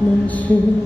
하는지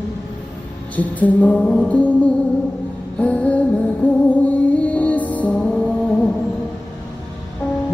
짙은 어둠을 헤매고 있어.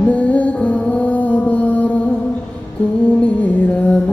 내가 바란 꿈이라는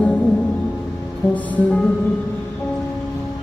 것은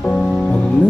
없는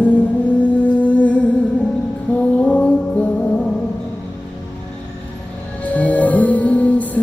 걸까? 수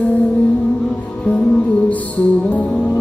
없는 것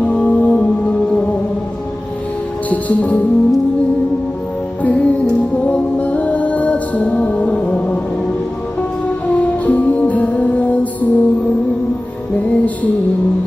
눈을 뜨는 것마저 긴 한숨을 내쉬는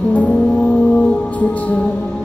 것조차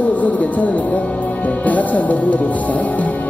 같이 불러주셔도 괜찮으니까 네, 다 같이 한번 불러봅시다.